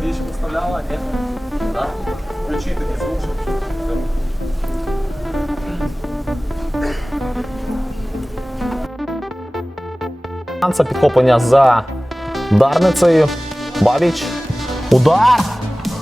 Більше поставляла, ні? Так? Включи такий звук, Це підхоплення за Дарницею. Бабіч. Удар!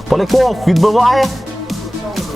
Поляков відбиває.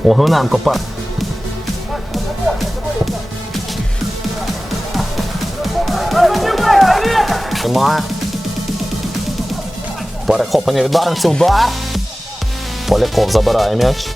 Огненко пер. Тримає. Перехоплення від Дарниці. Удар. Поляков забирає м'яч.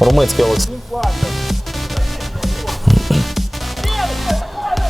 Румицький Олексій.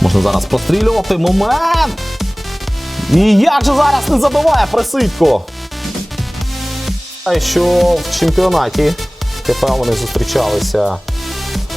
Можна зараз пострілювати. Момент! І як же зараз не забиває Присидько? Що в чемпіонаті КП вони зустрічалися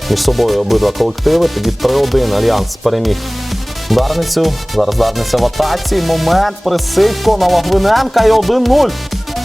між собою обидва колективи. Тоді 3-1 Альянс переміг Дарницю. Зараз Дарниця в атаці. Момент Присидько на Лагвиненка і 1-0.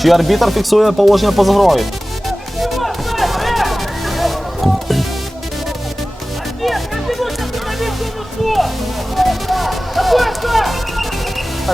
Чи арбітр фіксує положення поза грою?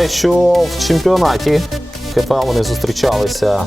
Що в чемпіонаті КП вони зустрічалися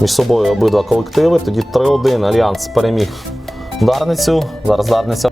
між собою обидва колективи. Тоді 3-1 Альянс переміг Дарницю. Зараз Дарниця.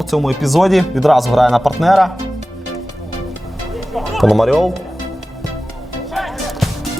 У цьому епізоді відразу грає на партнера. Пономарьов.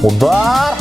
Удар.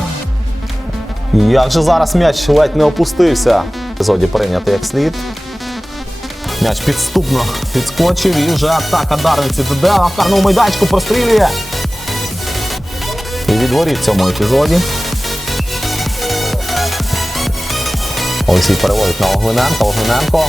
Як же зараз м'яч ледь не опустився. Епізоді прийнято як слід. М'яч підступно підскочив і вже атака Дарниці ДД. А в карному майданчику прострілює. І відворіт в цьому епізоді. Олексій переводить на Оглиненко. Оглиненко.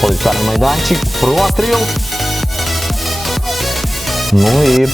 Ходить карний майданчик. Простріл. Ну і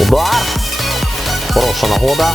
Удар. Хороша нагода.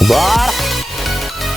Удар.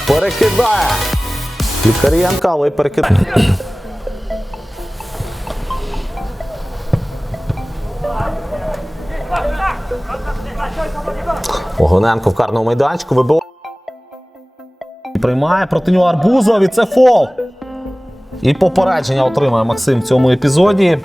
Перекидає. Лікарєнка, але перекидає. Огоненко в карному майданчику вибиває. Приймає проти нього Арбузов і це фол. І попередження отримає Максим в цьому епізоді.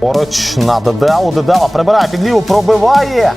Поруч на Дедеву. Дедева прибирає під ліву, пробиває.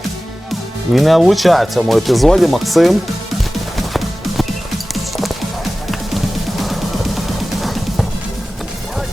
І не влучає в цьому епізоді Максим.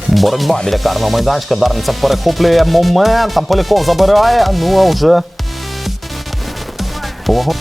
Боротьба біля карного майданчика. Дарниця перехоплює момент. Там Поляков забирає. Ну а вже. Ого.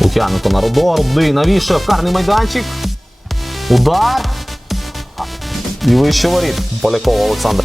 Лук'яненко на Рудо. Рудий навішує карний майданчик. Удар. І вище воріт. Поляков Олександр.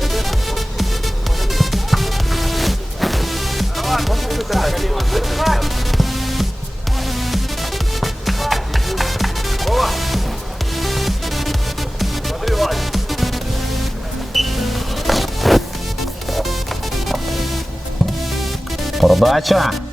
Передача.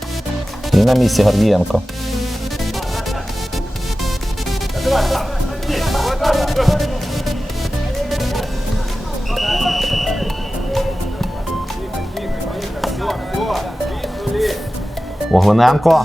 На місці Гордієнко. Вогвиненко.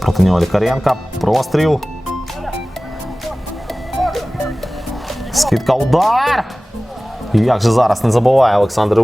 Проти нього Лікаренка. Простріл. Скидка удар. І як же зараз не забуває Олександр.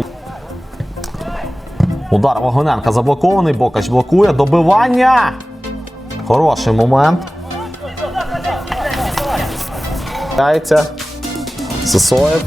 Удар Вагоненка заблокований, Бокач блокує. Добивання. Хороший момент. Сисоєв.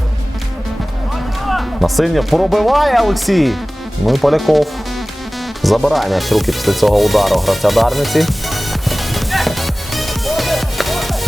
Насильно пробиває Олексій. Ну і Поляков. Забирає м'яч руки після цього удару гравця Дарниці.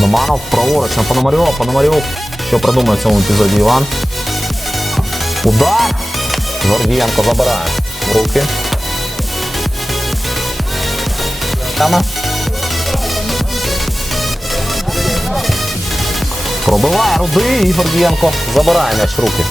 Номанов праворуч на Пономарьова. Пономарьов. Що придумає в цьому епізоді Іван? Удар! Гордієнко забирає руки. Тема. Пробиває рудий і Гордієнко забирає м'яч руки.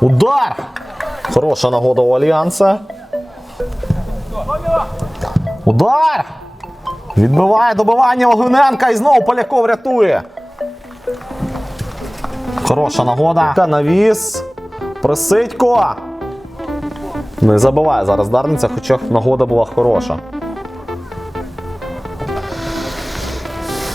Удар! Хороша нагода у Альянса. Удар! Відбиває добивання Огненка і знову Поляков рятує. Хороша нагода. Навіс. Присидько. Не забиває зараз Дарниця, хоча нагода була хороша.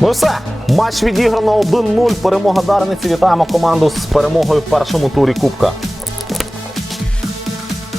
Ну все. Матч відіграно 1-0. Перемога Дарниці. Вітаємо команду з перемогою в першому турі Кубка.